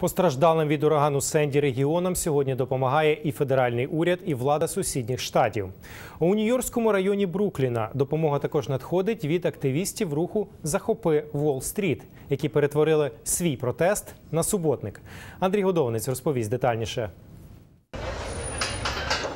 Постраждалим від урагану Сенді регіонам сьогодні допомагає і федеральний уряд, і влада сусідніх штатів. У Нью-Йоркському районі Брукліна допомога також надходить від активістів руху Захопи Уолл-стріт, які перетворили свій протест на суботник. Андрій Годованець розповість детальніше.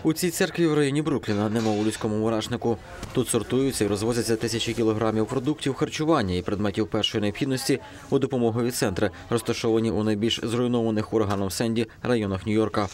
У цій церкві в районі Брукліна, немов у людському мурашнику. Тут сортуються і розвозяться тисячі кілограмів продуктів харчування і предметів першої необхідності у допомогові центри, розташовані у найбільш зруйнованих ураганом Сенді районах Нью-Йорка.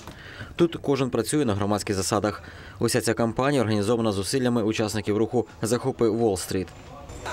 Тут кожен працює на громадських засадах. Уся ця кампанія організована зусиллями учасників руху Захопи Уолл-стріт.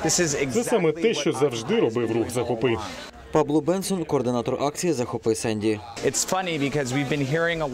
Це саме те, що завжди робив рух захопи. Пабло Бенсон, координатор акції Захопи Сенді.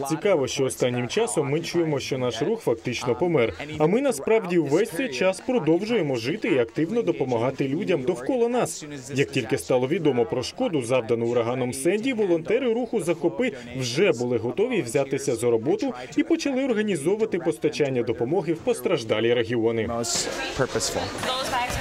Цікаво, що останнім часом ми чуємо, що наш рух фактично помер. А ми насправді увесь цей час продовжуємо жити і активно допомагати людям довкола нас. Як тільки стало відомо про шкоду, завдану ураганом Сенді, волонтери руху захопи вже були готові взятися за роботу і почали організовувати постачання допомоги в постраждалі регіони.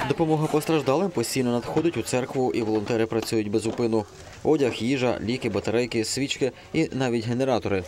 Допомога постраждалим постійно надходить у церкву, і волонтери працюють без зупину. Одяг, їжа, ліки, батарейки, свічки і навіть генератори.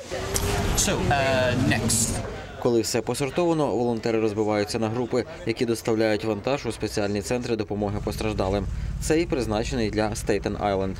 Коли все посортовано, волонтери розбиваються на групи, які доставляють вантаж у спеціальні центри допомоги постраждалим. Цей призначений для Стейтен Айленд.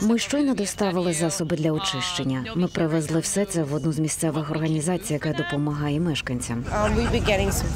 Ми щойно доставили засоби для очищення. Ми привезли все це в одну з місцевих організацій, яка допомагає мешканцям.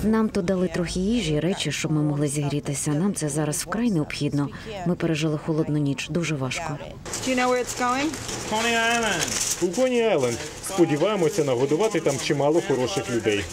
Нам тут дали трохи їжі, речі, щоб ми могли зігрітися. Нам це зараз вкрай необхідно. Ми пережили холодну ніч, дуже важко. У Коні Айленд сподіваємося нагодувати там чимало хороших людей.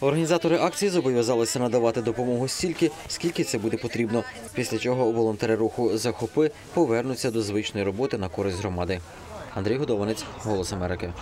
Організатори акції зобов'язалися надавати допомогу стільки, скільки це буде потрібно. Після чого волонтери руху Захопи повернуться до звичної роботи на користь громади. Андрій Годованець, Голос Америки.